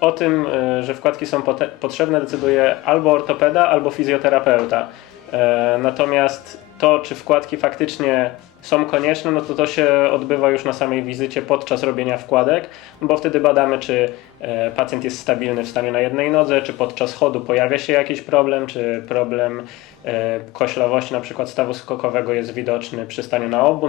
O tym, y, że wkładki są potrzebne, decyduje albo ortopeda, albo fizjoterapeuta. E, Natomiast to, czy wkładki faktycznie są konieczne, no to to się odbywa już na samej wizycie podczas robienia wkładek, bo wtedy badamy, czy e, pacjent jest stabilny w stanie na jednej nodze, czy podczas chodu pojawia się jakiś problem, czy problem e, koślawości, na przykład stawu skokowego jest widoczny przy staniu na obu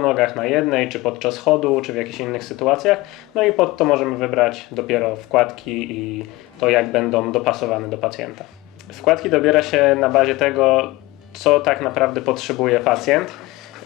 nogach, na jednej, czy podczas chodu, czy w jakichś innych sytuacjach. No i pod to możemy wybrać dopiero wkładki i to, jak będą dopasowane do pacjenta. Wkładki dobiera się na bazie tego, co tak naprawdę potrzebuje pacjent,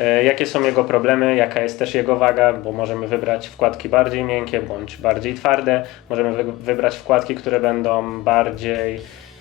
e, jakie są jego problemy, jaka jest też jego waga, bo możemy wybrać wkładki bardziej miękkie bądź bardziej twarde. Możemy wy- wybrać wkładki, które będą bardziej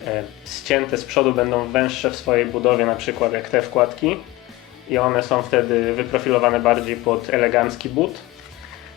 e, ścięte z przodu, będą węższe w swojej budowie, na przykład jak te wkładki. I one są wtedy wyprofilowane bardziej pod elegancki but,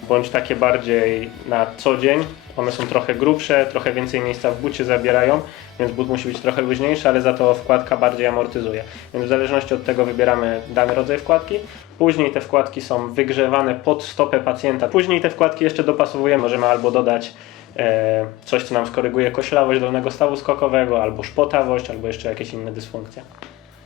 bądź takie bardziej na co dzień. One są trochę grubsze, trochę więcej miejsca w bucie zabierają, więc but musi być trochę luźniejszy, ale za to wkładka bardziej amortyzuje. Więc w zależności od tego wybieramy dany rodzaj wkładki. Później te wkładki są wygrzewane pod stopę pacjenta. Później te wkładki jeszcze dopasowujemy. Możemy albo dodać e, coś, co nam skoryguje koślawość dolnego stawu skokowego, albo szpotawość, albo jeszcze jakieś inne dysfunkcje.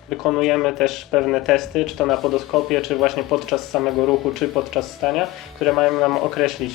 Wykonujemy też pewne testy, czy to na podoskopie, czy właśnie podczas samego ruchu, czy podczas stania, które mają nam określić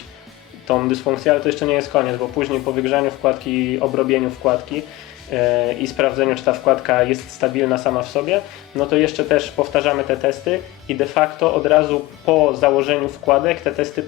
tą dysfunkcję, ale to jeszcze nie jest koniec, bo później po wygrzaniu wkładki, obrobieniu wkładki e, i sprawdzeniu, czy ta wkładka jest stabilna sama w sobie, no to jeszcze też powtarzamy te testy i de facto od razu po założeniu wkładek te testy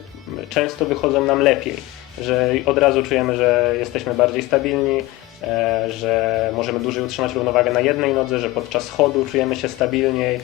często wychodzą nam lepiej, że od razu czujemy, że jesteśmy bardziej stabilni, e, że możemy dłużej utrzymać równowagę na jednej nodze, że podczas chodu czujemy się stabilniej.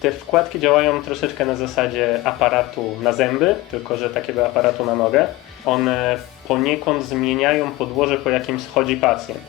Te wkładki działają troszeczkę na zasadzie aparatu na zęby, tylko że takiego aparatu na nogę. One poniekąd zmieniają podłoże, po jakim schodzi pacjent,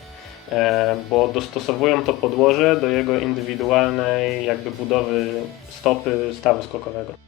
e, bo dostosowują to podłoże do jego indywidualnej jakby budowy stopy stawu skokowego.